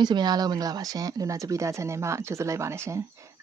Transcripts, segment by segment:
မိတ်ဆွေများအားလုံးမင်္ဂလာပါရှင်လူနာဂျပီတာ channel မှာကြိုဆိုလိုက်ပါနေရှင်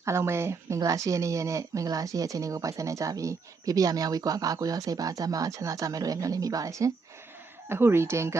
အားလုံးပဲမင်္ဂလာရှိတဲ့နေ့ရက်နဲ့မင်္ဂလာရှိတဲ့အချိန်လေးကိုပိုင်ဆိုင်နေကြပြီးပြပြရများဝေးကွာကကိုရောစိတ်ပါကျမ်းမာချမ်းသာကြမယ်လို့လည်းမျှော်လင့်မိပါတယ်ရှင်အခု reading က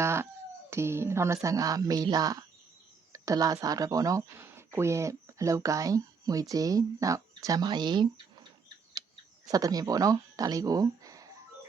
ဒီ2025မေလတလစာအတွက်ပေါ့နော်ကိုရဲ့အလောက်ကိုင်းငွေကြေးနောက်ကျမ်းမာရေးစသဖြင့်ပေါ့နော်ဒါလေးကို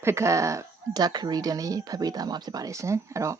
pick a duck reading လေးဖတ်ပေးသားမှာဖြစ်ပါတယ်ရှင်အဲ့တော့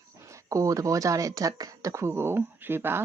ကိုသဘောကျတဲ့ duck တစ်ခုကိုရွေးပါ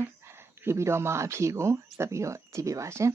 ရွေးပြီးတော့မှအဖြေကိုဆက်ပြီးတော့ကြည့်ပေးပါရှင်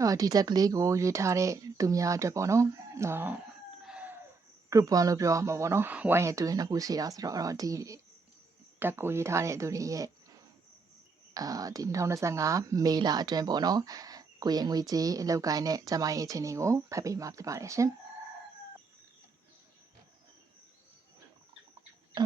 အော်ဒီ duck လေးကိုရွေးထားတဲ့သူများအတွက်ပေါ့နော်အော် group 1လို့ပြောရမှာပေါ့နော်1ရဲ့2ရဲ့နှစ်ခုရှိတာဆိုတော့အဲ့တော့ဒီ duck ကိုရွေးထားတဲ့သူတွေရဲ့အာဒီ2025မေလအတွင်းပေါ့နော်ကိုရဲ့ငွေကြေးအလောက်ကိုင်းနဲ့ကျမရဲ့အခြေအနေကိုဖတ်ပေးမှာဖြစ်ပါတယ်ရှင်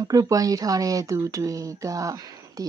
group 1ရေးထားတဲ့သူတွေကဒီ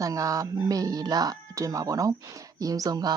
2025မေလအတွင်းမှာပေါ့နော်အရင်ဆုံးက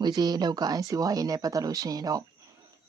ငွေကြေးအလောက်ကိုင်းစီးပွားရေးနဲ့ပတ်သက်လို့ရှိရင်တော့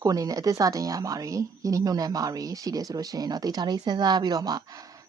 ကိုအနေနဲ့အသစ်စတင်ရမှာတွေယင်းနှိမ့်မြုံနှံမှာတွေရှိတယ်ဆိုလို့ရှိရင်တော့တေချာလေးစဉ်းစားပြီးတော့မှ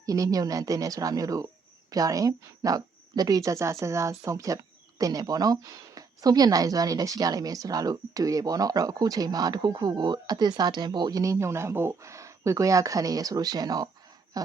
ယင်းနှိမ့်မြုံနှံတင်တယ်ဆိုတာမျိုးလို့ပြတယ်။နောက်လက်တွေ့ကြကြစဉ်းစားဆုံးဖြတ်တင်တယ်ပေါ့နော်။ဆုံးဖြတ်နိုင်စွမ်းတွေလည်းရှိရလိမ့်မယ်ဆိုတာလို့တွေ့တယ်ပေါ့နော်။အဲ့တော့အခုချိန်မှာတစ်ခုခုကိုအသစ်စတင်ဖို့ယင်းနှိမ့်မြုံနှံဖို့ဝေခွဲရခံနေရဆိုလို့ရှိရင်တော့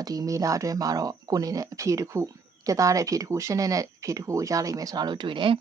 ဒီမေလာအတွင်းမှာတော့ကိုအနေနဲ့အဖြေတစ်ခုပြတ်သားတဲ့အဖြေတစ်ခုရှင်းတဲ့အဖြေတစ်ခုကိုရလိမ့်မယ်ဆိုတာလို့တွေ့တယ်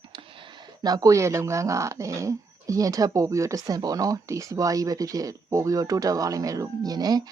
။နောက်ကိုယ့်ရဲ့လုပ်ငန်းကလည်းအရင်ထက်ပိုပြီးတော့တဆင့်ပေါ့နော်ဒီစီးပွားရေးပဲဖြစ်ဖြစ်ပိုပြီးတော့တိုးတက်သွားလိမ့်မယ်လို့မြင်တယ်။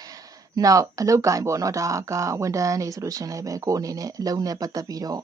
နောက်အလုတ်ကင်ပေါ့နော်ဒါကဝန်တန်းနေဆိုလို့ရှင်လည်းပဲကိုယ့်အနေနဲ့အလုပ်နဲ့ပတ်သက်ပြီးတော့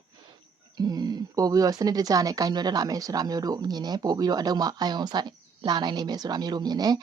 อืมပို့ပြီးတော့စနစ်တကျနဲ့ကင်တွယ်တက်လာမယ်ဆိုတာမျိုးတို့မြင်တယ်ပို့ပြီးတော့အလုပ်မှာအာယုံဆိုင်လာနိုင်လိမ့်မယ်ဆိုတာမျိုးတို့မြင်တယ်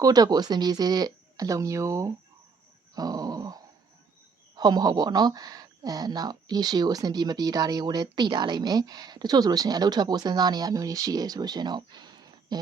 ကိုယ့်အတွက်ကိုအဆင်ပြေစေတဲ့အလုပ်မျိုး ဟိုဟုတ်မဟုတ်ပေါ့နော်အဲနောက်ရေရှည်ကိုအဆင်ပြေမပြေတာတွေကိုလည်းသိတာလိမ့်မယ်တချို့ဆိုလို့ရှိရင်အလုပ်ထပ်ဖို့စဉ်းစားနေရမျိုးတွေရှိတယ်ဆိုလို့ရှိရင်တော့အဲ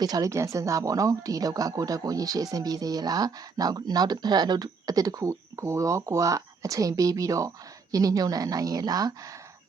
တေချာလေးပြန်စဉ်းစားပေါ့နော်ဒီလောက်ကကိုတက်ကိုရေရှည်အဆင်ပြေစေရလားနောက်နောက်တစ်ဖက်အလုပ်အသစ်တစ်ခုကိုရောကိုကအချိန်ပေးပြီးတော့ရင်းနှီးမြှုပ်နှံနိုင်ရလား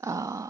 အာ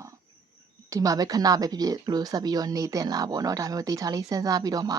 ဒီမှာပဲခဏပဲဖြစ်ဖြစ်ဘလို့ဆက်ပြီးတော့နေတင်လားပေါ့နော်ဒါမျိုးတေချာလေးစဉ်းစားပြီးတော့မှ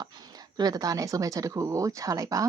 ပြည့်တဲ့သားနဲ့ဆုံးဖြတ်ချက်တစ်ခုကိုချလိုက်ပါ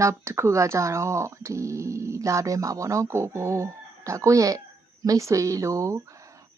နောက်တစ်ခုကကြတော့ဒီလာတွဲမှာပေါ့နော်ကိုကိုဒါကိုယ့်ရဲ့မိတ်ဆွေလို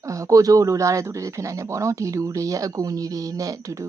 အဲကိုကျိုးလိုလားတဲ့သူတွေဖြစ်နိုင်တယ်ပေါ့နော်ဒီလူတွေရဲ့အကူအညီတွေနဲ့အတူတူ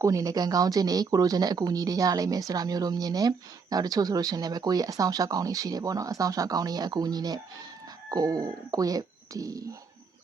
ကိုအနေနဲ့ကံကောင်းခြင်းတွေကိုလိုချင်တဲ့အကူအညီတွေရလိမ့်မယ်ဆိုတာမျိုးလို့မြင်တယ်။နောက်တချို့ဆိုလို့ရှိရင်လည်းကိုယ့်ရဲ့အဆောင်ရှောက်ကောင်းတွေရှိတယ်ပေါ့နော်။အဆောင်ရှောက်ကောင်းတွေရဲ့အကူအညီနဲ့ကိုကိုယ့်ရဲ့ဒီ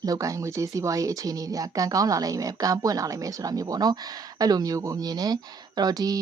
လောက်ကိုင်းငွေကြေးစီးပွားရေးအခြေအနေတွေကကံကောင်းလာလိမ့်မယ်ကံပွင့်လာလိမ့်မယ်ဆိုတာမျိုးပေါ့နော်အဲ့လိုမျိုးကိုမြင်တယ်အဲ့တော့ဒီ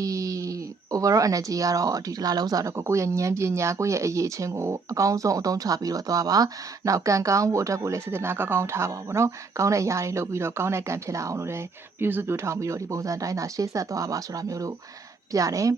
overall energy ကတော့ဒီတလားလုံးစာတော့ကိုယ့်ရဲ့ဉာဏ်ပညာကိုယ့်ရဲ့အရေးချင်းကိုအကောင်းဆုံးအသုံးချပြီးတော့သွားပါနောက်ကံကောင်းဖို့အတွက်ကိုလည်းစေတနာကောင်းကောင်းထားပါဘောနော်ကောင်းတဲ့အရာတွေလုပ်ပြီးတော့ကောင်းတဲ့ကံဖြစ်လာအောင်လို့လည်းပြုစုပြုထောင်ပြီးတော့ဒီပုံစံတိုင်းသာရှေ့ဆက်သွားပါဆိုတာမျိုးလို့ပြတယ်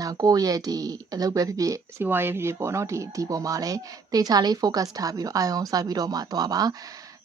နောက်ကိုယ့်ရဲ့ဒီအလုပ်ပဲဖြစ်ဖြစ်စီးပွားရေးဖြစ်ဖြစ်ပေါ့နော်ဒီဒီပေါ်မှာလည်းတေချာလေး focus ထားပြီးတော့အာရုံစိုက်ပြီးတော့မှသွားပါ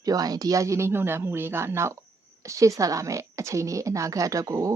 ပြောရရင်ဒီကရင်းနှီးမြှုပ်နှံမှုတွေကနောက်ရှေ့ဆက်လာမယ့်အချိန်တွေအနာဂတ်အတွက်ကို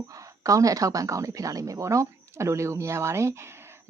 ကောင်းတဲ့အထောက်ပံ့ကောင်းတွေဖြစ်လာလိမ့်မယ်ပေါ့နော်အဲ့လိုလေးကိုမြင်ရပါတယ်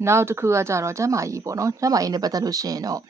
နောက်တစ်ခုကကြတော့ကျမ်းမာရေးပေါ့နော်ကျမ်းမာရေးနဲ့ပတ်သက်လို့ရှိရင်တော့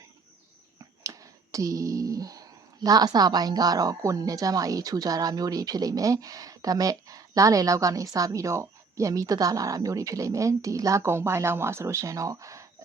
ဒီလာအစပိုင်းကတော့ကိုယ်အနေနဲ့ကျမ်းမာရေးခြူကြတာမျိုးတွေဖြစ်လိမ့်မယ်ဒါမဲ့လာလေလောက်ကနေစပြီးတော့ပြန်ပြီးတက်တာလာတာမျိုးတွေဖြစ်လိမ့်မယ်ဒီလာကုံပိုင်းလောက်မှာဆိုလို့ရှိရင်တော့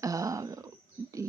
အာဒီ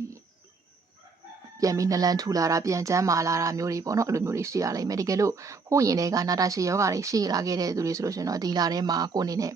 ပြန်ပြီးနလန်ထူလာတာပြန်ကျမ်းမာလာတာမျိုးတွေပေါ့နော်အဲ့လိုမျိုးတွေရှိရလိမ့်မယ်တကယ်လို့ဟိုရင်တွေကနာတာရှည်ယောဂါတွေရှိလာခဲ့တဲ့သူတွေဆိုလို့ရှိရင်တော့ဒီလာထဲမှာကိုအနေနဲ့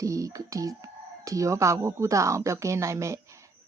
ဒီဒီဒီယောဂါကိုကုသအောင်ပျောက်ကင်းနိုင်မဲ့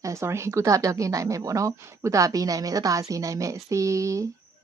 အဲ sorry ကုသပျောက်ကင်းနိုင်မဲ့ပေါ့နော်ကုသပေးနိုင်မဲ့သက်သာစေနိုင်မဲ့ဆေး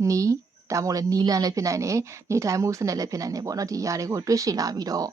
နီးဒါမှမဟုတ်လည်းနီလန်းလည်းဖြစ်နိုင်တယ်နေထိုင်မှုစနစ်လည်းဖြစ်နိုင်တယ်ပေါ့နော်ဒီຢာတွေကိုတွေ့ရှိလာပြီးတော့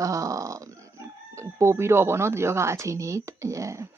အာပို့ပြီးတော့ပေါ့နော်ဒီယောဂအခြေအနေ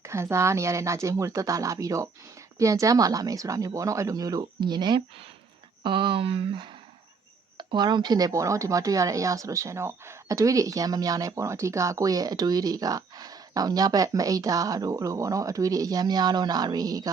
ခံစားနေရတဲ့နာကျင်မှုတက်တာလာပြီးတော့ ပြန်ကျမ်းမာလာမယ်ဆိုတာမျိုးပေါ့နော်အဲ့လိုမျိုးလို့မြင်တယ်။ um ဟိုတော့ဖြစ်နေပေါ့နော်ဒီမှာတွေ့ရတဲ့အရာဆိုလို့ရှိရင်တော့အတွေးတွေအရင်မများနဲ့ပေါ့နော်အဓိကကိုယ့်ရဲ့အတွေးတွေကနောက်ညဘက်မအိပ်တာတို့လို့ပေါ့နော်အတွေးတွေအရင်များလွန်းတာတွေက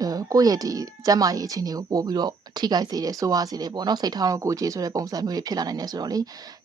အဲကိုယ့်ရဲ့ဒီကျန်းမာရေးအခြေအနေကိုပို့ပြီးတော့ထိခိုက်စေတယ်ဆိုးဝါးစေတယ်ပေါ့နော်စိတ်ထောင်းတော့ကိုကြည်ဆိုတဲ့ပုံစံမျိုးတွေဖြစ်လာနိုင်တယ်ဆိုတော့လေ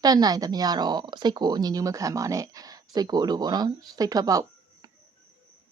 တက်နိုင်သမျှတော့စိတ်ကိုအငြင်းညူးမခံပါနဲ့စိတ်ကိုလို့ပေါ့နော်စိတ်ထွက်ပေါက်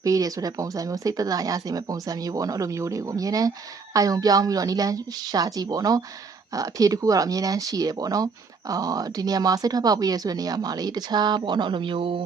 ပေးတယ်ဆိုတဲ့ပုံစံမျိုးစိတ်သက်သာရစေမယ့်ပုံစံမျိုးပေါ့နော်အဲ့လိုမျိုးတွေကိုအမြဲတမ်းအာယုံပြောင်းပြီးတော့နီလန်းရှာကြည့်ပေါ့နော်အဖြေတစ်ခုကတော့အမြဲတမ်းရှိတယ်ပေါ့နော်အာဒီနေရာမှာစိတ်ထွက်ပေါက်ပေးရဆိုတဲ့နေရာမှာလေတခြားပေါ့နော်အဲ့လိုမျိုး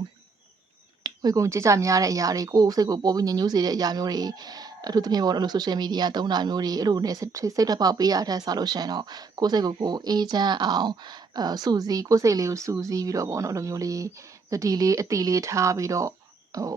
ဝေကုံကြည်ကြများတဲ့အရာတွေကိုယ်စိတ်ကိုပိုပြီးညှဉ်းညူးစေတဲ့အရာမျိုးတွေအထူးသဖြင့်ပေါ့နော်အဲ့လို social media သုံးတာမျိုးတွေအဲ့လိုနဲ့စိတ်စိတ်တစ်ပေါက်ပေးရတဲ့ဆိုလို့ရှိရင်တော့ကိုယ်စိတ်ကိုကိုယ်အေးချမ်းအောင်အဲစူးစီးကိုယ်စိတ်လေးကိုစူးစီးပြီးတော့ပေါ့နော်အဲ့လိုမျိုးလေးသတိလေးအတီလေးထားပြီးတော့ဟို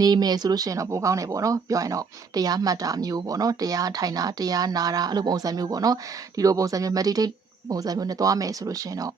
နေမယ်ဆိုလို့ရှိရင်တော့ပိုကောင်းတယ်ပေါ့နော်ပြောရင်တော့တရားမှတ်တာမျိုးပေါ့နော်တရားထိုင်တာတရားနာတာအဲ့လိုပုံစံမျိုးပေါ့နော်ဒီလိုပုံစံမျိုး meditate ပုံစံမျိုးနဲ့သွားမယ်ဆိုလို့ရှိရင်တော့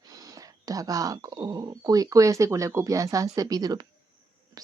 ဒါကဟိုကိုယ့်ကိုယ့်ရဲ့စိတ်ကိုလည်းကိုယ်ပြန်ဆန်းစစ်ပြီးသလို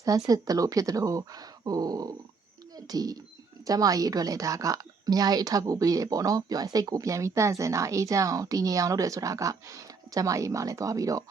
ဆန်းစစ်သလိုဖြစ်သလိုဟိုဒီကျမကြီးအတွက်လည်းဒါကအများကြီးအထက်ကိုပေးတယ်ပေါ့နော်ပြောရင်စိတ်ကိုပြန်ပြီးတန့်စင်တာအေးချမ်းအောင်တည်ငြိမ်အောင်လုပ်တယ်ဆိုတာကကျမကြီးမှလည်းသွားပြီးတော့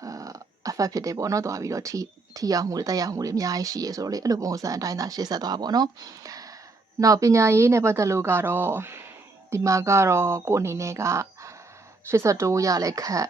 အာ affect ဖြစ်တယ်ပေါ့နော်သွားပြီးတော့ထိ ထိရောက်မှုတွေတက်ရောက်မှုတွေအများကြီးရှိရဆိုတော့လေအဲ့လိုပုံစံအတိုင်းသာရှေ့ဆက်သွားပေါ့နော်နောက်ပညာရေးနဲ့ပတ်သက်လို့ကတော့ဒီမှာကတော့ကို့အနေနဲ့က80တိုးရလဲခက်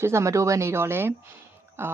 80မတိုးပဲနေတော့လဲအာ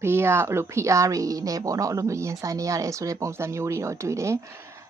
ဘေးကအဲ့လို PR တွေနဲ့ပေါ့နော်အဲ့လိုမျိုးရင်ဆိုင်နေရတယ်ဆိုတဲ့ပုံစံမျိုးတွေတော့တွေ့တယ်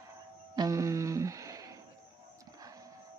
။อืม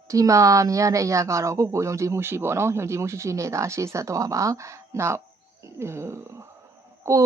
ဒီမှာမြင်ရတဲ့အရာကတော့ကိုယ့်ကိုယ်ယုံကြည်မှုရှိပေါ့နော်ယုံကြည်မှုရှိရှိနဲ့ဒါရှေ့ဆက်သွားပါ။နောက် ကို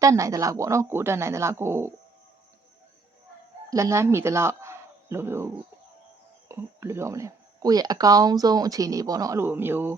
တက်နိုင်သလားပေါ့နော်ကိုတက်နိုင်သလားကိုလက်လန်းမိသလားလို့ဘယ်လိုပြောမလဲကိုယ့်ရဲ့အကောင်းဆုံးအခြေအနေပေါ့နော်အဲ့လိုမျိုး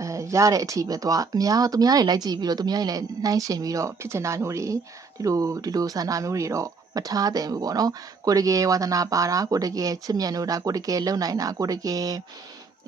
အဲရတဲ့အထိပဲသွားအများသူများတွေလိုက်ကြည့်ပြီးတော့သူများတွေလည်းနှိုင်းရှင်ပြီးတော့ဖြစ်ချင်တာမျိုးတွေဒီလိုဒီလိုဆန္ဒမျိုးတွေတော့မထားတယ်ဘူးပေါ့နော်ကိုတကယ်ဝါသနာပါတာကိုတကယ်ချစ်မြတ်လို့တာကိုတကယ်လုံနိုင်တာကိုတကယ်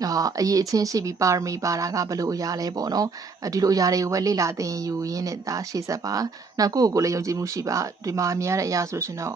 အာအရေးအချင်းရှိပြီးပါရမီပါတာကဘယ်လိုအရာလဲပေါ့နော်ဒီလိုအရာတွေကိုပဲလေ့လာသင်ယူရင်းနဲ့ဒါရှေ့ဆက်ပါနောက်ကိုယ့်ကိုယ်လည်းယုံကြည်မှုရှိပါဒီမှာမြင်ရတဲ့အရာဆိုရှင်တော့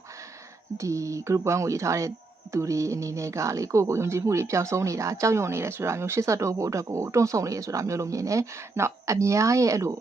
ဒီ group 1ကိုရေးထားတဲ့သူတွေအနေနဲ့ကလေကိုယ့်ကိုယုံကြည်မှုတွေပျောက်ဆုံးနေတာကြောက်ရွံ့နေတယ်ဆိုတာမျိုးရှစ်ဆက်တိုးဖို့အတွက်ကိုတွန့်ဆုံနေတယ်ဆိုတာမျိုးလို့မြင်တယ်။နောက်အများရဲ့အဲ့လို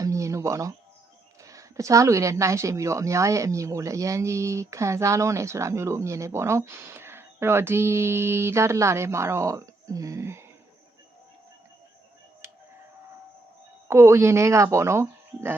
အမြင်လို့ပေါ့နော်။တခြားလူတွေနဲ့နှိုင်းယှဉ်ပြီးတော့အများရဲ့အမြင်ကိုလည်းအရန်ကြီးခံစားလုံးနေဆိုတာမျိုးလို့မြင်နေပေါ့နော်။ အဲ့တော့ဒီလတလထဲမှာတော့อืมကိုအရင်တည်းကပေါ့နော်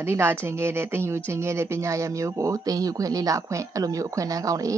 လေ့လာခြင်းခဲ့တဲ့သင်ယူခြင်းခဲ့တဲ့ပညာရပ်မျိုးကိုသင်ယူခွင့်လေ့လာခွင့်အဲ့လိုမျိုးအခွင့်အလမ်းကောင်းတွေ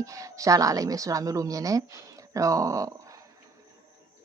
ရလာလိမ့်မယ်ဆိုတာမျိုးလို့မြင်တယ်။အဲ့တော့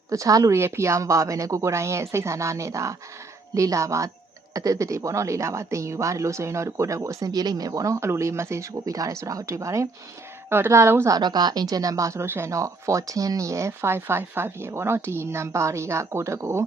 တခြားလူတွေရဲ့ဖိအားမပါဘဲနဲ့ကိုကိုတိုင်ရဲ့စိတ်ဆန္ဒနဲ့ဒါလေ့လာပါအသက်အသက်တွေပေါ့နော်လေ့လာပါသင်ယူပါဒီလိုဆိုရင်တော့ကိုတက်ကိုအဆင်ပြေလိမ့်မယ်ပေါ့နော်အဲ့လိုလေး message ကိုပေးထားတယ်ဆိုတာကိုတွေ့ပါတယ်။ အဲ့တော့တလားလုံးစာတော့က angel number ဆိုလို့ရှိရင်တော့14ရယ်555ရယ်ပေါ့နော်ဒီ number တွေကကိုတက်ကို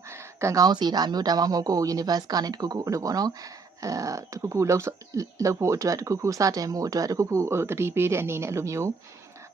ကံကောင်းစီတာမျိုးတမ်းမဟုတ်ကို universe ကနေတခုခုလို့ပေါ့နော်အဲတခုခုလှုပ်လှုပ်ဖို့အတွက်တခုခုစတင်မှုအတွက်တခုခုဟိုတတိပေးတဲ့အနေနဲ့အဲ့လိုမျိုး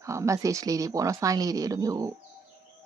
ဟာ message လေးတွေပေါ့နော် sign လေးတွေအဲ့လိုမျိုး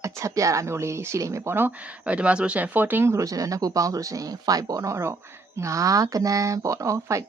အချက်ပြတာမျိုးလေးရှိလိမ့်မယ်ပေါ့နော်အဲ့ဒီမှာဆိုလို့ရှိရင်14ဆိုလို့ရှိရင်နှစ်ခုပေါင်းဆိုလို့ရှိရင်5ပေါ့နော်အဲ့တော့9ကနန်းပေါ့နော်5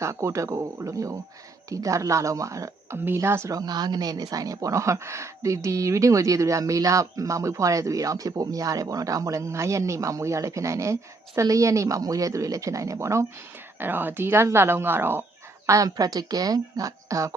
ကကိုအတွက်ကိုအဲ့လိုမျိုး ဒီလာတလာလုံးမှာမေလဆိုတော့9ငနဲ့နေဆိုင်နေပေါ့နော်ဒီဒီ reading ကိုကြည့်သူတွေကမေလမှာမွေးဖွားတဲ့သူတွေတောင်ဖြစ်ဖို့များတယ်ပေါ့နော်ဒါမှမဟုတ်လဲ9ရက်နေ့မှာမွေးရလည်းဖြစ်နိုင်တယ်14ရက်နေ့မှာမွေးတဲ့သူတွေလည်းဖြစ်နိုင်တယ်ပေါ့နော်အဲ့တော့ဒီလာတလာလုံးကတော့ I am practical ငါ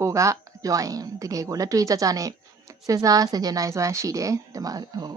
ကိုကပြောရင်တကယ်ကိုလက်တွေ့ကြကြနဲ့စဉ်းစားဆင်ခြင်နိုင်စွမ်းရှိတယ်ဒီမှာဟို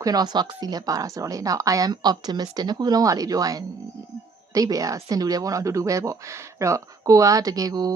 Queen of Swords လည်းပါတာဆိုတော့လေနောက် I am optimistic နှစ်ခုလုံးကလေပြောရင်အ တိတ်ပဲကဆင်တူတယ်ပေါ့နော်အတူတူပဲပေါ့အဲ့တော့ကိုကတကယ်ကို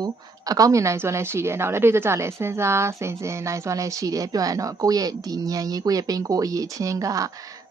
အကောင်းမြင်နိုင်စွမ်းလည်းရှိတယ်နောက်လက်တွေ့ကြကြလည်းစဉ်းစားဆင်ခြင်နိုင်စွမ်းလည်းရှိတယ်ပြောရရင်တော့ကိုယ့်ရဲ့ဒီဉာဏ်ရေးကိုယ့်ရဲ့ပိန်ကိုအရေးချင်းက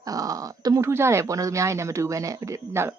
အာတမှုထူးကြတယ်ပေါ့နော်သူများတွေနဲ့မတူဘဲနဲ့နောက်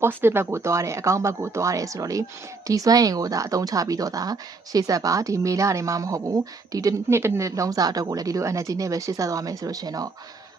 positive ဘက်ကိုသွားတယ်အကောင်းဘက်ကိုသွားတယ်ဆိုတော့လေဒီစွမ်းအင်ကိုဒါအသုံးချပြီးတော့ဒါရှေ့ဆက်ပါဒီမေလတွေမှာမဟုတ်ဘူးဒီနှစ်တစ်နှစ်လုံးစာအတွက်ကိုလည်းဒီလို energy နဲ့ပဲရှေ့ဆက်သွားမယ်ဆိုလို့ရှင်တော့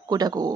ကိုတက်ကို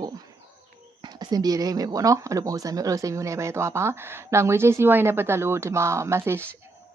အဆင်ပြေတယ်ပဲပေါ့နော်အဲ့လိုပုံစံမျိုးအဲ့လိုစိတ်မျိုးနဲ့ပဲသွားပါနောက်ငွေကြေးစီးပွားရေးနဲ့ပတ်သက်လို့ဒီမှာ message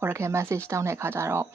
oracle message တောင်းတဲ့အခါကျတော့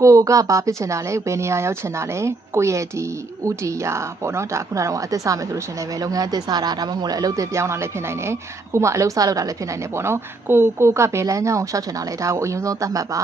ကိုကဘာဖြစ်ချင်တာလဲဘယ်နေရာရောက်ချင်တာလဲကိုရဲ့ဒီဥတီယာပေါ့နော်ဒါခုနကတော့အသက်စမယ်ဆိုလို့ရှင်လည်းပဲလုပ်ငန်းအသက်စတာဒါမှမဟုတ်လည်းအလုပ်သစ်ပြောင်းတာလည်းဖြစ်နိုင်တယ်အခုမှအလုပ်စလုပ်တာလည်းဖြစ်နိုင်တယ်ပေါ့နော်ကိုကိုကဘယ်လမ်းကြောင်းကိုရှောက်ချင်တာလဲဒါကိုအရင်ဆုံးသတ်မှတ်ပါ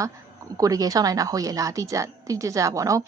ကိုတကယ်ရှောက်နိုင်တာဟုတ်ရဲ့လားတိကျတိကျကျပေါ့နော်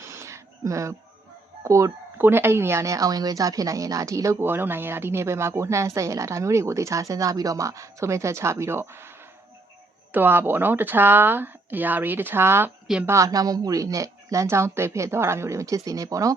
ကို ကိုနဲ့အဲ့ဒီနေရာနဲ့အောင်ဝင်ခွင့်ကြဖြစ်နိုင်ရဲ့လားဒီအလုပ်ကိုလုပ်နိုင်ရဲ့လားဒီနေပယ်မှာကိုနှမ်းဆက်ရဲ့လားဒါမျိုးတွေကိုသေချာစဉ်းစားပြီးတော့မှဆုံးဖြတ်ချက်ချပြီးတော့သွားပေါ့နော်တခြားအရာတွေတခြားပြင်ပနှောင်းမှုတွေနဲ့လမ်းကြောင်းတည်ဖြစ်သွားတာမျိုးတွေမဖြစ်စေနဲ့ပေါ့နော်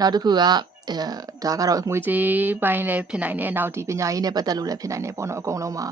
နောက်တစ်ခုကအဲဒါကတော့ငွေကြေးပိုင်းလည်းဖြစ်နိုင်တယ်နောက်ဒီပညာရေးနဲ့ပတ်သက်လို့လည်းဖြစ်နိုင်တယ်ပေါ့နော်အကုန်လုံးမှာ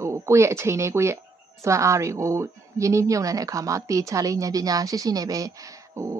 ဟိုကိုယ့်ရဲ့အချိန်လေးကိုယ့်ရဲ့စွမ်းအားတွေကိုယင်းနှိမ့်မြုံနေတဲ့အခါမှာတေချာလေးဉာဏ်ပညာရှိရှိနဲ့ပဲဟို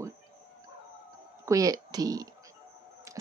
ကိုယ့်ရဲ့ဒီ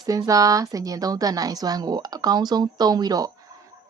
စဉ်းစားဆင်ခြင်သုံးသပ်နိုင်စွမ်းကိုအကောင်းဆုံးသုံးပြီးတော့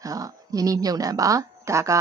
ဟာယင်းနှိမ့်မြုံနှံပါဒါက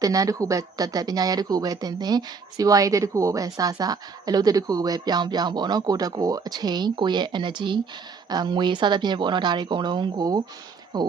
တင်တန်းတစ်ခုပဲတက်တက်ပညာရေးတစ်ခုပဲတင်တင်စီးပွားရေးတစ်ခုကိုပဲစစအလုပ်တစ်ခုကိုပဲပြောင်းပြောင်းပေါ့နော်ကိုယ့်တက်ကိုအချိန်ကိုယ့်ရဲ့ energy အငွေစသဖြင့်ပေါ့နော်ဒါတွေအကုန်လုံးကိုဟို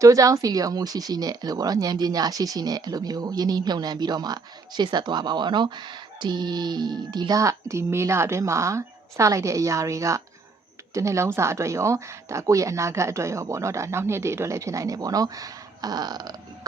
ကြိုးကြောင်းစီလျော်မှုရှိရှိနဲ့အဲ့လိုပေါ့နော်ဉာဏ်ပညာရှိရှိနဲ့အဲ့လိုမျိုးယင်းနှိမ့်မြုံနှံပြီးတော့မှရှေ့ဆက်သွားပါပေါ့နော်ဒီဒီလဒီမေလအတွင်းမှာ စလိုက်တဲ့အရာတွေကတစ်နှစ်လုံးစာအတွက်ရောဒါကိုယ့်ရဲ့အနာဂတ်အတွက်ရောပေါ့နော်ဒါနောက်နှစ်တွေအတွက်လည်းဖြစ်နိုင်တယ်ပေါ့နော်အာ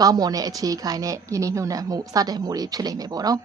ကောင်းမွန်တဲ့အခြေခိုင်တဲ့ယင်းနှိမ့်မြုံနှံမှုစတဲ့မှုတွေဖြစ်လိမ့်မယ်ပေါ့နော်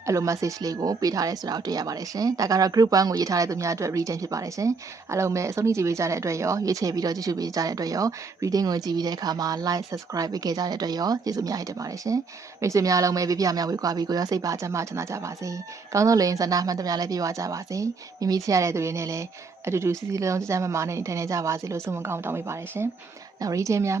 အဲ့လို message လေးကိုပေးထားရဲဆိုတာကိုတွေ့ရပါတယ်ရှင်။ဒါကတော့ group 1ကိုရေးထားတဲ့သူများအတွက် reading ဖြစ်ပါတယ်ရှင်။အားလုံးပဲအဆုံးထိကြည့်ပေးကြတဲ့အတွက်ရောရွေးချယ်ပြီးတော့ကြည့်ရှုပေးကြတဲ့အတွက်ရော reading ကိုကြည့်ပြီးတဲ့အခါမှာ like subscribe ပေးခဲ့ကြတဲ့အတွက်ရောကျေးဇူးများတင်ပါတယ်ရှင်။မိတ်ဆွေများအားလုံးပဲပြပြများဝေကွာပြီးကိုရောစိတ်ပါချမ်းသာချမ်းသာကြပါစေ။ကောင်းသောလိန်ဆန္ဒမှန်သမျှလည်းပြေဝကြပါစေ။မိမိချစ်ရတဲ့သူတွေနဲ့လည်းအတူတူစီစီလုံးစမ်းမမနဲ့နေထိုင်နေကြပါစေလို့ဆုမကောင်းတောင်းပေးပါတယ်ရှင်။နောက် reading များ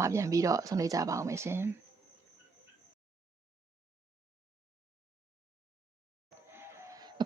မှာပြန်ပြီးတော့ဆုံနေကြပါအောင်မယ်ရှင်။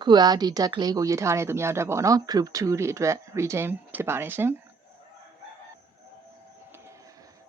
အခုကဒီ deck လေးကိုရေးထားတဲ့သူများအတွက်ပေါ့နော် group 2တွေအတွက် reading ဖြစ်ပါတယ်ရှင်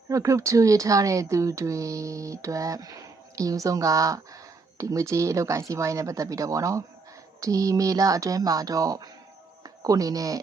အဲ့တော့ group 2ရေးထားတဲ့သူတွေအတွက်အယူဆုံးကဒီငွေကြေးအလုပ်ကိုင်းစီးပွားရေးနဲ့ပတ်သက်ပြီးတော့ပေါ့နော်ဒီမေလအတွင်းမှာတော့ကိုအနေနဲ့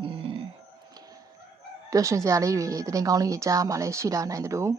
อืมပျော်ရွှင်စရာလေးတွေတည်ငောင်းလေးတွေကြားမှာလည်းရှိလာနိုင်တယ်လို့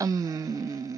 อืม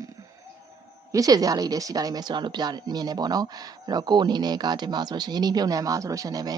ရွေးချယ်စရာလေးတွေရှိလာလိမ့်မယ်ဆိုတာလို့ပြမြင်နေပေါ့နော်အဲ့တော့ကို့အနေနဲ့ကဒီမှာဆိုလို့ရှိရင်ယင်းနှိမ့်မြုံနှံမှာဆိုလို့ရှိရင်လည်းပဲ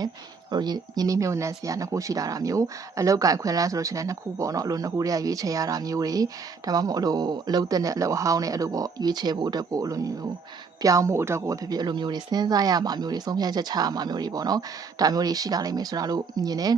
ဟိုယင်းနှိမ့်မြုံနှံစရာနှစ်ခုရှိလာတာမျိုးအလောက်ကန်ခွင်လန်းဆိုလို့ရှိရင်နှစ်ခုပေါ့နော်အဲ့လိုနှစ်ခုတည်းကရွေးချယ်ရတာမျိုးတွေဒါမှမဟုတ်အဲ့လိုအလောက်တက်တဲ့အလောက်အဟောင်းနဲ့အဲ့လိုပေါ့ရွေးချယ်ဖို့အတွက်ကိုအဲ့လိုမျိုးပြောင်းဖို့အတွက်ကိုဖြစ်ဖြစ်အဲ့လိုမျိုးတွေစဉ်းစားရမှာမျိုးတွေဆုံးဖြတ်ချက်ချရမှာမျိုးတွေပေါ့နော်ဒါမျိုးတွေရှိလာလိမ့်မယ်ဆိုတာလို့မြင်တယ်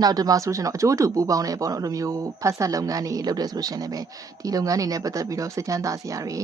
နောက်ဒီမှာဆိုရှင်တော့အကျိုးတူပူပေါင်းနေပေါ့နော်လိုမျိုးဖတ်ဆက်လုပ်ငန်းတွေလုပ်တယ်ဆိုလို့ရှင်လည်းပဲဒီလုပ်ငန်းတွေနဲ့ပတ်သက်ပြီးတော့စိတ်ချမ်းသာစရာတွေ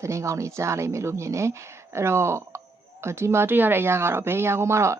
သတင်းကောင်းတွေကြားလိုက်မယ်လို့မြင်တယ်အဲ့တော့ဒီမှာတွေ့ရတဲ့အရာကတော့ဘယ်အရာကမှတော့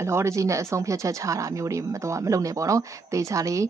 အလောတကြီးနဲ့အဆုံးဖြတ်ချက်ချတာမျိုးတွေမတော့မလုပ်နဲ့ပေါ့နော်တေချာလေး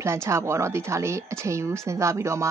plan ချပေါ့နော်တေချာလေးအချိန်ယူစဉ်းစားပြီးတော့မှ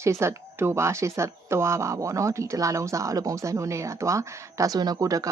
ရှေ့ဆက်တို့ပါရှေ့ဆက်သွားပါပေါ့နော်ဒီတလားလုံးစာအဲ့လိုပုံစံမျိုးနေတာသွားဒါဆိုရင်တော့ကိုတက်က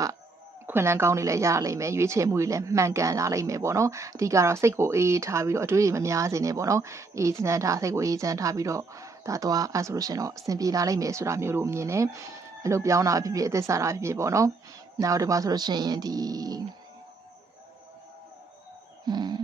ခွင်လန်းကောင်းတွေလည်းရလာလိမ့်မယ်ရွေးချယ်မှုတွေလည်းမှန်ကန်လာလိမ့်မယ်ပေါ့နော်အဓိကတော့စိတ်ကိုအေးထားပြီးတော့အတွေးတွေမများစေနဲ့ပေါ့နော်အေးချမ်းထားစိတ်ကိုအေးချမ်းထားပြီးတော့ဒါတော့အဲဆိုလို့ရှင်တော့အဆင်ပြေလာလိမ့်မယ်ဆိုတာမျိုးလို့မြင်တယ်အလုပ်ပြောင်းတာဖြစ်ဖြစ်အသက်စားတာဖြစ်ဖြစ်ပေါ့နော်နောက်ဒီမှာဆိုလို့ရှိရင်ဒီอืม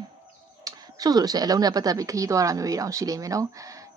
ဆိုဆိုလို့ရှိရင်အလုံးနဲ့ပတ်သက်ပြီးခရီးသွားတာမျိုးတွေတောင်ရှိလိမ့်မယ်နော်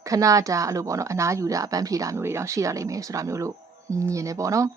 ခဏတာအဲ့လိုပေါ့နော်အနားယူတာအပန်းဖြေတာမျိုးတွေတောင်ရှိလာလိမ့်မယ်ဆိုတာမျိုးလို့မြင်တယ်ပေါ့နော်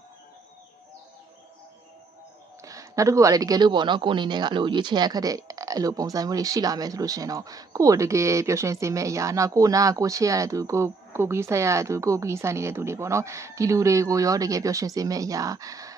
နောက်တစ်ခုကလည်းတကယ်လို့ပေါ့နော်ကိုအနေနဲ့ကအဲ့လိုရွေးချယ်ရခက်တဲ့အဲ့လိုပုံစံမျိုးတွေရှိလာမယ်ဆိုလို့ရှင်တော့ကိုကိုတကယ်ပျော်ရွှင်စေမယ့်အရာနောက်ကိုနာကိုချစ်ရတဲ့သူကိုကိုကြီးဆက်ရတဲ့သူကိုကြီးဆိုင်နေတဲ့သူတွေပေါ့နော်ဒီလူတွေကိုရောတကယ်ပျော်ရွှင်စေမယ့်အရာ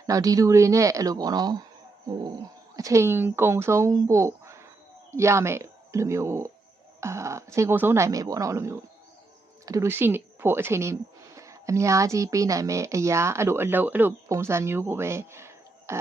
နောက်ဒီလူတွေနဲ့အဲ့လိုပေါ့နော်ဟိုအချိန်ကုန်ဆုံးဖို့ရမယ်လိုမျိုးအာအချိန်ကုန်ဆုံးနိုင်မယ်ပေါ့နော်အဲ့လိုမျိုးအတူတူရှိနေဖို့အချိန်နေအများကြီးပေးနိုင်မဲ့အရာအဲ့လိုအလုပ်အဲ့လိုပုံစံမျိုးကိုပဲ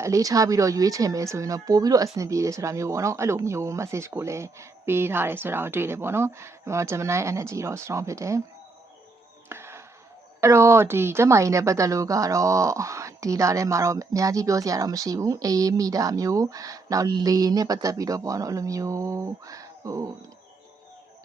အလေးထားပြီးတော့ရွေးချယ်မယ်ဆိုရင်တော့ပို့ပြီးတော့အဆင်ပြေတယ်ဆိုတာမျိုးပေါ့နော်အဲ့လိုမျိုး message ကိုလည်းပေးထားတယ်ဆိုတာကိုတွေ့တယ်ပေါ့နော်ဒီမှာ Gemini energy တော့ strong ဖြစ်တယ်အဲ့တော့ဒီကျမကြီးနဲ့ပတ်သက်လို့ကတော့ဒီလာထဲမှာတော့အများကြီးပြောစရာတော့မရှိဘူးအေးမိတာမျိုးနောက်လေနဲ့ပတ်သက်ပြီးတော့ပေါ့နော်အဲ့လိုမျိုးဟို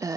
အဲ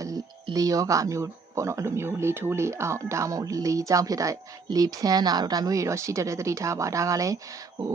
လေယောဂမျိုးပေါ့နော်အဲ့လိုမျိုးလေထိုးလေအောင်ဒါမှမဟုတ်လေကြောင့်ဖြစ်တာလေဖြန်းတာတော့ဒါမျိုးတွေတော့ရှိတတ်တဲ့တတိထားပါဒါကလည်းဟို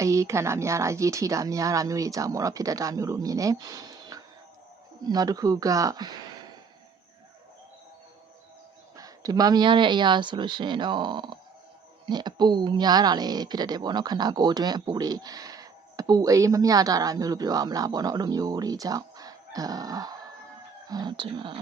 အေးခန္ဓာများတာရေးထိတာများတာမျိုးတွေကြောင့်ပေါ့နော်ဖြစ်တတ်တာမျိုးလို့မြင်တယ်နောက်တစ်ခုကဒီမှာမြင်ရတဲ့အရာဆိုလို့ရှိရင်တော့ねအပူများတာလည်းဖြစ်တတ်တယ်ပေါ့နော်ခန္ဓာကိုယ်အတွင်းအပူတွေအပူအေးမမျှတာတာမျိုးလို့ပြောရမလားပေါ့နော်အဲ့လိုမျိုးတွေကြောင့်အာ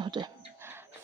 ဟုတ်တယ်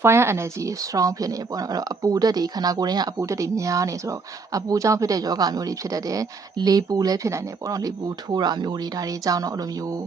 fire energy strong ဖြစ်နေပေါ့နော်အဲ့တော့အပူဓာတ်တွေခန္ဓာကိုယ်ထဲကအပူဓာတ်တွေများနေဆိုတော့အပူကြောင့်ဖြစ်တဲ့ယောဂမျိုးတွေဖြစ်တတ်တယ်လေပူလည်းဖြစ်နိုင်တယ်ပေါ့နော်လေပူထိုးတာမျိုးတွေဒါတွေကြောင့်တော့အဲ့လိုမျိုး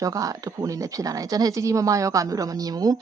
ယောဂတစ်ခုအနေနဲ့ဖြစ်လာနိုင်တယ်ကျန်တဲ့ကြီးကြီးမားမားယောဂမျိုးတော့မမြင်ဘူး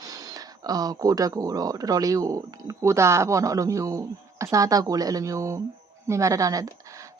အာကိုယ့်အတွက်ကိုတော့တော်တော်လေးကိုကိုသာပေါ့နော်အဲ့လိုမျိုးအစားအသောက်ကိုလည်းအဲ့လိုမျိုးမြင်မတတ်တာနဲ့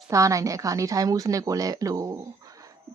စားနိုင်တဲ့အခါနေထိုင်မှုစနစ်ကိုလည်းအဲ့လို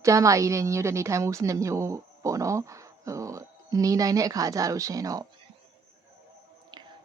ကျန်းမာရေးနဲ့ညီညွတ်တဲ့နေထိုင်မှုစနစ်မျိုးပေါ့နော်ဟိုနေနိုင်တဲ့အခါကြလို့ရှင်တော့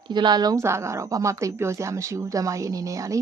ဒီတလားလုံးစာကတော့ဘာမှသိပြောစရာမရှိဘူးကျမကြီးအနေနဲ့ကလေ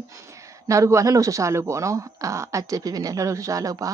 နောက်တစ်ခုကလှလှရှာရှာလုပ်ပေါ့နော်အာ active ဖြစ်ဖြစ်နဲ့လှလှရှာရှာလုပ်ပါ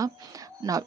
နောက်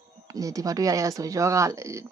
ဒီမှာတွေ့ရတဲ့ဆိုယောဂ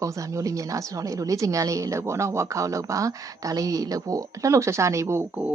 ပုံစံမျိုးလေးမြင်တာဆိုတော့လေအဲ့လိုလေ့ကျင့်ခန်းလေးတွေလုပ်ပေါ့နော် workout လုပ်ပါဒါလေးတွေလုပ်ဖို့လှုပ်လှုပ်ရှားရှားနေဖို့ကို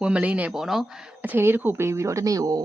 ဝင်မလေးနဲ့ပေါ့နော်အချိန်လေးတစ်ခုပေးပြီးတော့တစ်နေ့ကို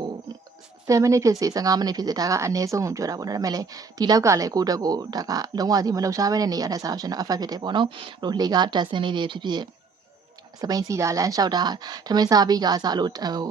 7မိနစ်ဖြစ်စေ15မိနစ်ဖြစ်စေဒါကအနည်းဆုံးကိုပြောတာပေါ့နော်ဒါပေမဲ့လည်းဒီလောက်ကလည်းကိုယ့်အတွက်ကိုဒါကလုံးဝဒီမလှုပ်ရှားဘဲနဲ့နေရတဲ့ဆာလို့ရှင်တော့ effect ဖြစ်တယ်ပေါ့နော်ဟိုလေကတက်ဆင်းလေးတွေဖြစ်ဖြစ် စပိန်စီတာလမ်းလျှောက်တာထမင်းစားပြီးကစားလို့ဟို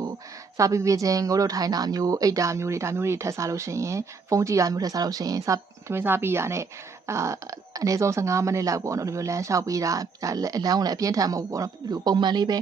စားပြီးပြီးချင်းငိုးတို့ထိုင်တာမျိုးအိတ်တာမျိုးတွေဒါမျိုးတွေထပ်စားလို့ရှိရင်ဖုန်းကြည့်တာမျိုးထပ်စားလို့ရှိရင်စားထမင်းစားပြီးတာနဲ့အာအနည်းဆုံး15မိနစ်လောက်ပေါ့နော်ဒီလိုလမ်းလျှောက်ပြီးတာဒါလမ်းကိုလည်းအပြင်းထန်မဟုတ်ဘူးပေါ့နော်ဒီလိုပုံမှန်လေးပဲ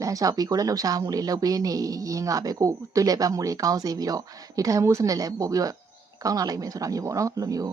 လမ်းလျှောက်ပြီးကိုယ်လည်းလှုပ်ရှားမှုလေးလုပ်ပေးနေရင်းကပဲကိုယ်တွေ့လက်ပတ်မှုတွေကောင်းစေပြီးတော့ဒီထိုင်မှုစနစ်လည်းပို့ပြီးတော့ကောင်းလာလိမ့်မယ်ဆိုတာမျိုးပေါ့နော်အဲ့လိုမျိုး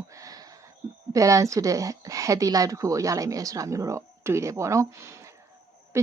balance ဖြစ်တဲ့ healthy life တစ်ခုကိုရနိုင်မယ်ဆိုတာမျိုးတော့တွေ့တယ်ပေါ့နော်ပ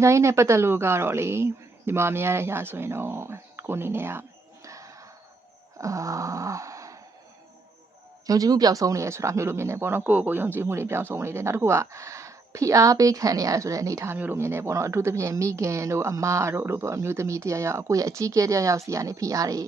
ညာရေးနဲ့ပတ်သက်လို့ကတော့လေဒီမှာမြင်ရတဲ့အရာဆိုရင်တော့ကိုအနေနဲ့ကအာယုံကြည်မှုပျောက်ဆုံးနေရဆိုတာမျိုးလိုမြင်တယ်ပေါ့နော်ကိုယ့်ကိုယ်ယုံကြည်မှုတွေပျောက်ဆုံးနေတယ်နောက်တစ်ခုကဖိအားပေးခံနေရတယ်ဆိုတဲ့အနေအထားမျိုးလိုမြင်တယ်ပေါ့နော်အထူးသဖြင့်မိခင်တို့အမတို့လို့ပေါ့အမျိုးသမီးတရားရောက်အကိုရဲ့အကြီးကဲတရားရောက်စီကနေဖိအားတွေ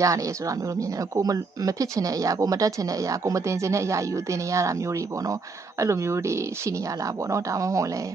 ရနေဆိုတာမျိုးလိုမြင်တယ်ကိုမဖြစ်ချင်တဲ့အရာကိုမတတ်ချင်တဲ့အရာကိုမတင်ချင်တဲ့အရာကြီးကိုတင်နေရတာမျိုးတွေပေါ့နော်အဲ့လိုမျိုးတွေရှိနေရလားပေါ့နော်ဒါမှမဟုတ်လည်း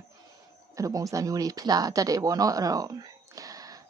အဲ့လိုပုံစံမျိုးတွေဖြစ်လာတတ်တယ်ပေါ့နော်အဲ့တော့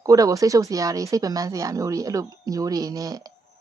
ကိုယ့်တက်ကိုစိတ်ရှုပ်စရာတွေစိတ်ပင်ပန်းစရာမျိုးတွေအဲ့လိုမျိုးတွေနဲ့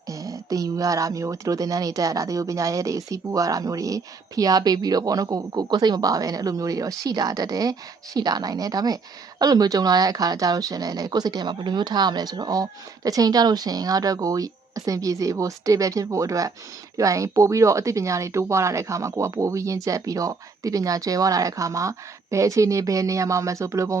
အဲတင်ယူရတာမျိုးဒီလိုတင်တန်းတွေတက်ရတာဒီလိုပညာရေးတွေစီးပူရတာမျိုးတွေဖိအားပေးပြီးတော့ပေါ့နော်ကိုကိုကိုစိတ်မပါပဲနဲ့အဲ့လိုမျိုးတွေတော့ရှိလာတတ်တယ်ရှိလာနိုင်တယ်ဒါပေမဲ့အဲ့လိုမျိုးကြုံလာတဲ့အခါကျတော့ရှင်လည်းကိုစိတ်ထဲမှာဘယ်လိုမျိုးထားရမလဲဆိုတော့အော်တစ်ချိန်ကြလို့ရှင်ငါအတွက်ကို အဆင်ပြေစေဖို့ stable ဖြစ်ဖို့အတွက်ပြောရင်ပို့ပြီးတော့အသိပညာတွေတိုးပွားလာတဲ့အခါမှာကိုကပို့ပြီးရင့်ကျက်ပြီးတော့အသိပညာကျွယ်ဝလာတဲ့အခါမှာဘယ်အခြေအနေဘယ်နေရာမှာမဆိုဘယ်လိုပုံ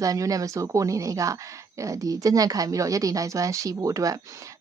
စံမျိုးနဲ့မဆိုကိုအနေနဲ့ကဒီကြက်ညက်ခိုင်ပြီးတော့ရည်တည်နိုင်စွမ်းရှိဖို့အတွက်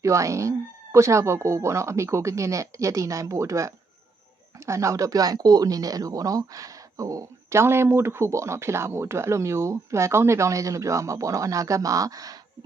ပြောရင်ကိုချောက်ပေါ်ကိုပေါ့နော်အမိကိုကင်းကင်းနဲ့ရည်တည်နိုင်ဖို့အတွက်အဲနောက်တော့ပြောရင်ကိုအနေနဲ့အဲ့လိုပေါ့နော်ဟိုပြောင်းလဲမှုတစ်ခုပေါ့နော်ဖြစ်လာဖို့အတွက်အဲ့လိုမျိုးပြောရင်ကောင်းတဲ့ပြောင်းလဲခြင်းလို့ပြောရမှာပေါ့နော်အနာဂတ်မှာ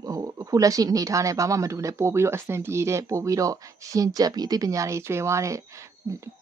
ဟိုအခုလက်ရှိအနေထားနဲ့ဘာမှမတူနဲ့ပို့ပြီးတော့အဆင်ပြေတဲ့ပို့ပြီးတော့ရင့်ကျက်ပြီးအသိပညာတွေကျွယ်ဝတဲ့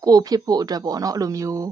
ကိုဖြစ်ဖို့အတွက်ပေါ့နော်အဲ့လိုမျိုး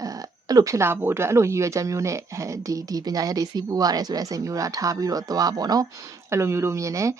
အဲအဲ့လိုဖြစ်လာဖို့အတွက်အဲ့လိုရည်ရွယ်ချက်မျိုးနဲ့အဲဒီဒီပညာရက်တွေစီးပူးရတယ်ဆိုတဲ့စိတ်မျိုးထားထားပြီးတော့သွားပေါ့နော်အဲ့လိုမျိုးလိုမြင်တယ်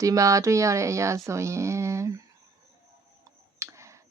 ဒီမှာတွေ့ရတဲ့အရာဆိုရင်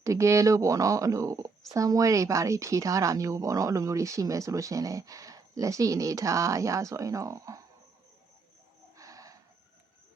တကယ်လို့ပေါ့နော်အဲ့လိုစမ်းဝဲတွေဘာတွေဖြေထားတာမျိုးပေါ့နော်အဲ့လိုမျိုးတွေရှိမယ်ဆိုလို့ရှင်လေလက်ရှိအနေထားအရာဆိုရင်တော့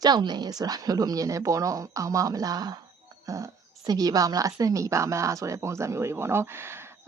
ကြောက်လင်ရဆိုတာမျိုးလိုမြင်နေပေါ့နော်အောင်မမလားအဆင်ပြေပါမလားအဆင်မီပါမလားဆိုတဲ့ပုံစံမျိုးတွေပေါ့နော်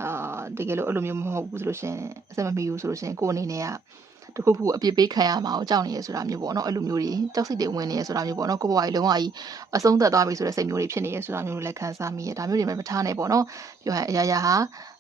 အာတကယ်လို့အဲ့လိုမျိုးမဟုတ်ဘူးဆိုလို့ရှင်အဆင်မမီဘူးဆိုလို့ရှင်ကိုယ်အနေနဲ့ကတခုခုအပြစ်ပေးခံရမှာကိုကြောက်နေရဆိုတာမျိုးပေါ့နော်အဲ့လိုမျိုးတွေကြောက်စိတ်တွေဝင်နေရဆိုတာမျိုးပေါ့နော်ကိုဘွားကြီးလုံးဝကြီးအဆုံးသက်သွားပြီဆိုတဲ့စိတ်မျိုးတွေဖြစ်နေရဆိုတာမျိုးလည်းခံစားမိရဒါမျိုးတွေမှမထားနဲ့ပေါ့နော်ပြောရင်အရာရာဟာ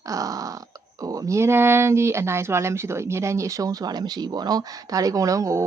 အာ ဟိုအမြဲတမ်းကြီးအနိုင်ဆိုတာလည်းမရှိတော့အမြဲတမ်းကြီးအရှုံးဆိုတာလည်းမရှိဘူးပေါ့နော်ဒါတွေအကုန်လုံးကို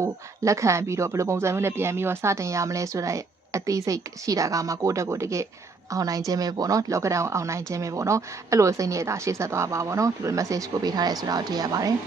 လက်ခံပြီးတော့ဘယ်လိုပုံစံမျိုးနဲ့ပြန်ပြီးတော့စတင်ရမလဲဆိုတဲ့အသေးစိတ်ရှိတာကမှကိုယ့်တက်ကိုတကယ်အောင်နိုင်ခြင်းပဲပေါ့နော်လောကဒဏ်ကိုအောင်နိုင်ခြင်းပဲပေါ့နော်အဲ့လိုစိတ်နေတာရှေ့ဆက်သွားပါပေါ့နော်ဒီလို message ကိုပေးထားရဲဆိုတာကိုသိရပါတယ်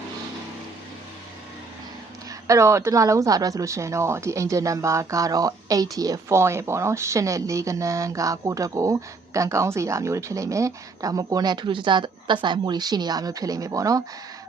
အဲ့တော့တလားလုံးစာအတွက်ဆိုလို့ရှိရင်တော့ဒီ angel number ကတော့8ရယ်4ရယ်ပေါ့နော်8နဲ့4ကနန်းကကိုတက်ကိုကံကောင်းစေတာမျိုးတွေဖြစ်လိမ့်မယ်ဒါမှမဟုတ်ကိုနဲ့ထူးထူးခြားခြားသက်ဆိုင်မှုတွေရှိနေတာမျိုးဖြစ်လိမ့်မယ်ပေါ့နော်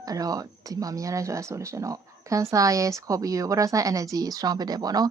အဲ့တော့ဒီမှာမြင်ရတဲ့ဆိုတာဆိုလို့ရှိရင်တော့ cancer ရယ် scorpio water sign energy strong ဖြစ်တယ်ပေါ့နော်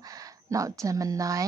နောက် gemini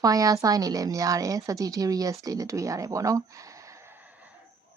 fire sign တွေလည်းများတယ် sagittarius တွေလည်းတွေ့ရတယ်ပေါ့နော်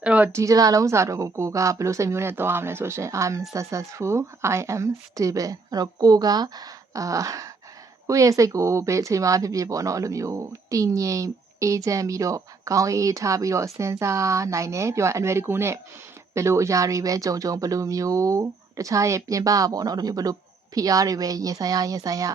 အဲ့တော့ဒီတလားလုံးစာတော့ကိုကိုကဘယ်လိုစိတ်မျိုးနဲ့သွားရမလဲဆိုရှင် I'm successful I am stable အဲ့တော့ကိုကအာကိုယ့်ရဲ့စိတ်ကိုဘယ်အချိန်မှဖြစ်ဖြစ်ပေါ့နော်အဲ့လိုမျိုးတည်ငြိမ်အေးချမ်းပြီးတော့ခေါင်းအေးထားပြီးတော့စဉ်းစားနိုင်တယ်ပြောရင်အလွယ်တကူနဲ့ဘယ်လိုအရာတွေပဲကြုံကြုံဘယ်လိုမျိုးတခြားရဲ့ပြင်ပပေါ့နော်အဲ့လိုမျိုးဘယ်လိုဖိအားတွေပဲရင်ဆိုင်ရရင်ဆိုင်ရ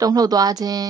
တုံ့လှုပ်သွားခြင်း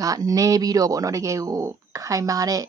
ကနေပြီးတော့ပေါ့နော်တကယ်ကိုခိုင်မာတဲ့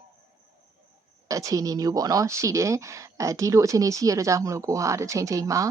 အခြေအနေမျိုးပေါ့နော်ရှိတယ်အဲဒီလိုအခြေအနေရှိရတဲ့ကြောင့်မလို့ကိုဟာတစ်ချိန်ချိန်မှာ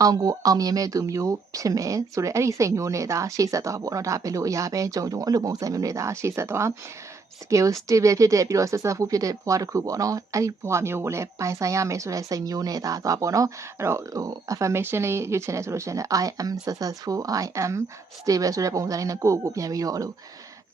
အောင်ကိုအောင်မြင်မဲ့သူမျိုးဖြစ်မယ်ဆိုတော့အဲ့ဒီစိတ်မျိုးနဲ့ဒါရှေ့ဆက်သွားပေါ့နော်ဒါဘယ်လိုအရာပဲကြုံကြုံအဲ့လိုပုံစံမျိုးနဲ့ဒါရှေ့ဆက်သွား skill stable ဖြစ်တဲ့ပြီးတော့ successful ဖြစ်တဲ့ဘဝတစ်ခုပေါ့နော်အဲ့ဒီဘဝမျိုးကိုလည်းပိုင်ဆိုင်ရမယ်ဆိုတဲ့စိတ်မျိုးနဲ့ဒါသွားပေါ့နော်အဲ့တော့ဟို affirmation လေးရွေးချယ်နေဆိုလို့ရှိရင် I am successful I am stable ဆိုတဲ့ပုံစံလေးနဲ့ကိုယ့်ကိုယ်ပြန်ပြီးတော့အဲ့လို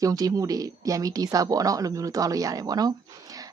ယုံကြည်မှုတွေပြန်ပြီးတိဆောက်ပေါ့နော်အဲ့လိုမျိုးလို့သွားလို့ရတယ်ပေါ့နော်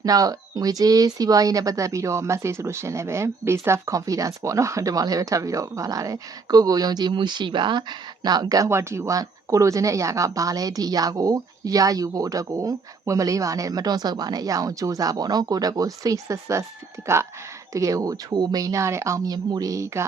နောက်ငွေကြေးစီးပွားရေးနဲ့ပတ်သက်ပြီးတော့ message ဆိုလို့ရှရင်လည်းပဲ base self confidence ပေါ့နော်ဒီမှာလည်းပဲထပ်ပြီးတော့ပါလာတယ်ကိုယ့်ကိုယ်ယုံကြည်မှုရှိပါနောက် get what you want ကိုလိုချင်တဲ့အရာကဘာလဲဒီအရာကိုရယူဖို့အတွက်ကိုဝင်မလေးပါနဲ့မတွန့်ဆုတ်ပါနဲ့ရအောင်စူးစမ်းပေါ့နော်ကိုယ့်တက်ကိုစိတ် success ကတကယ်ကိုချိုမိန်လာတဲ့အောင်မြင်မှုတွေက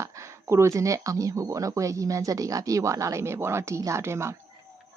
ကိုလိုချင်တဲ့အောင်မြင်မှုပေါ့နော်ကိုယ့်ရဲ့ရည်မှန်းချက်တွေကပြည့်ဝလာနိုင်မယ်ပေါ့နော်ဒီလအတွင်းမှာ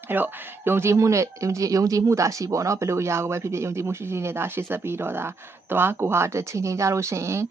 အဲ့တော့ယုံကြည်မှုနဲ့ယုံကြည်ယုံကြည်မှုသာရှိပေါ့နော်ဘယ်လိုအရာကိုပဲဖြစ်ဖြစ်ယုံကြည်မှုရှိရှိနဲ့သာရှေ့ဆက်ပြီးတော့ဒါသွားကိုဟာတစ်ချိန်ချိန်ကြလို့ရှိရင်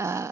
အာ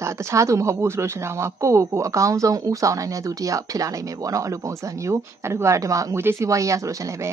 ဒါတခြားသူမဟုတ်ဘူးဆိုလို့ရှိရင်တော့ကိုယ့်ကိုယ်ကိုအကောင်းဆုံးဥဆောင်နိုင်တဲ့သူတစ်ယောက်ဖြစ်လာနိုင်မယ်ပေါ့နော်အဲ့လိုပုံစံမျိုးနောက်တစ်ခုကတော့ဒီမှာငွေကြေးစီးပွားရေးရဆိုလို့ရှိရင်လည်းပဲ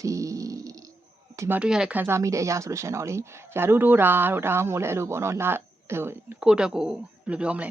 ဒီဒီမှာတွေ့ရတဲ့ခန်းစားမိတဲ့အရာဆိုလို့ရှိရင်တော့လေယာတို့တို့တာတို့ဒါမှမဟုတ်လည်းအဲ့လိုပေါ့နော်လာဟိုကိုယ့်အတွက်ကိုဘယ်လိုပြောမလဲ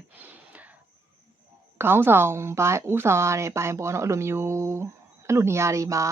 ခေါင်းဆောင်ပိုင်းဥဆောင်ရတဲ့ပိုင်းပေါ့နော်အဲ့လိုမျိုး အဲ့လိုနေရာတွေမှာ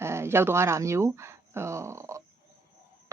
အဲရောက်သွားတာမျိုးဟို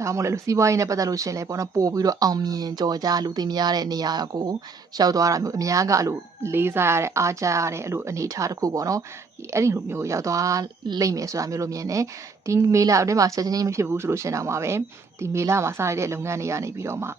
ဒါမှမဟုတ်လည်းစီးပွားရေးနဲ့ပတ်သက်လို့ရှရင်လေပေါ့နော်ပို့ပြီးတော့အောင်မြင်ကြော်ကြားလူသိများတဲ့နေရာကိုရောက်သွားတာမျိုးအများကအဲ့လိုလေးစားရတဲ့အားကြရတဲ့အဲ့လိုအနေအထားတစ်ခုပေါ့နော်ဒီအဲ့ဒီလိုမျိုးရောက်သွားလိမ့်မယ်ဆိုတာမျိုးလို့မြင်တယ်ဒီမေလာအတွင်းမှာချက်ချင်းချင်းမဖြစ်ဘူးဆိုလို့ရှရင်တော့မှာပဲဒီမေလာမှာစရတဲ့လုပ်ငန်းတွေကနေပြီးတော့မှ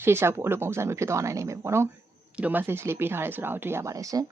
ရှေ့လျှောက်ဖို့အဲ့လိုပုံစံမျိုးဖြစ်သွားနိုင်လိမ့်မယ်ပေါ့နော်ဒီလို message လေးပေးထားတယ်ဆိုတာကိုတွေ့ရပါတယ်ရှင်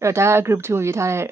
အဲ့တော့ဒါက group 2ကိုရေးထားတဲ့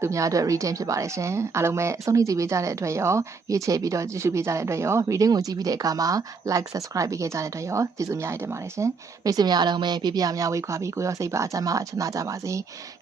သူများအတွက် reading ဖြစ်ပါတယ်ရှင်အားလုံးပဲအဆုံးထိကြည့်ပေးကြတဲ့အတွက်ရောရွေးချယ်ပြီးတော့ကြည့်ရှုပေးကြတဲ့အတွက်ရော reading ကိုကြည့်ပြီးတဲ့အခါမှာ like subscribe ပေးခဲ့ကြတဲ့အတွက်ရောကျေးဇူးအများကြီးတင်ပါတယ်ရှင်မိတ်ဆွေများအားလုံးပဲပြပြများဝေးခွာပြီးကိုရောစိတ်ပါအချမ်းသာချမ်းသာကြပါစေ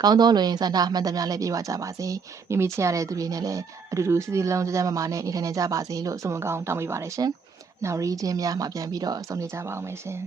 ကောင်းသောလူရင်းစံတာမှန်သမျှလည်းပြေဝကြပါစေမိမိချစ်ရတဲ့သူတွေနဲ့လည်းအတူတူစီစီလုံးကြကြမမာနဲ့နေထိုင်နေကြပါစေလို့ဆုမကောင်းတောင်းပေးပါတယ်ရှင်နောက် reading များမှာပြန်ပြီးတော့ဆုံးနေကြပါအောင်မယ်ရှင်